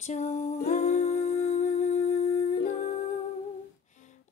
Johanna,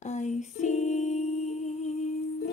I feel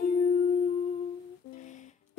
you.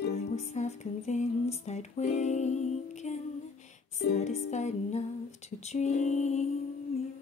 I was half convinced I'd waken, satisfied enough to dream you.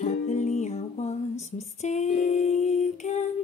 Happily, I was mistaken,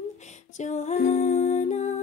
Johanna.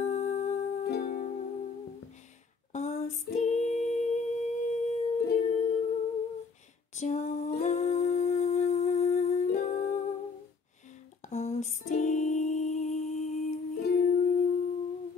I'll steal you, Johanna. Steal you.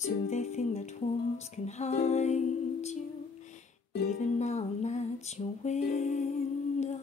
Do they think that walls can hide you? Even now I'm at your window.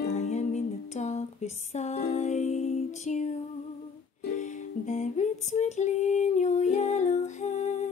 I am in the dark beside you. Buried sweetly in your yellow hair,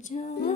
Johanna.